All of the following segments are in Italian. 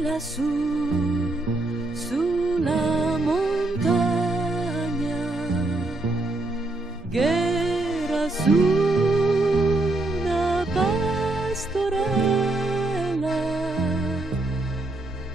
lassù sulla montagna che era su una pastorella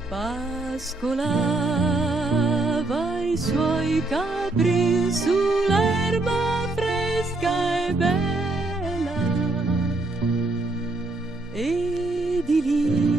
pascolava i suoi capri sull'erba fresca e bella. E di lì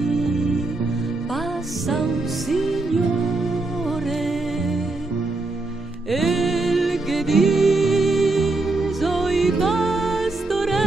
pastorella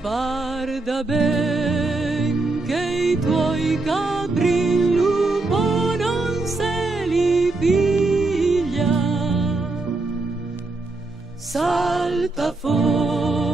guarda ben che i tuoi capri il lupo non se li piglia. Salta for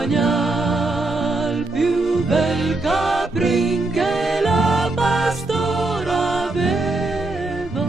Spagna, più bel caprin che la pastora aveva.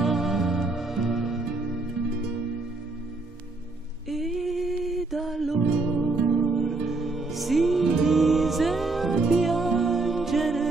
E da lor si mise a piangere.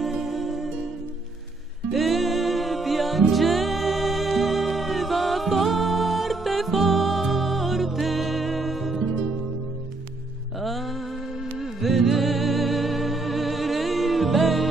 Sevinir ey ben.